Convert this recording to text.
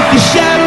Look at shadow.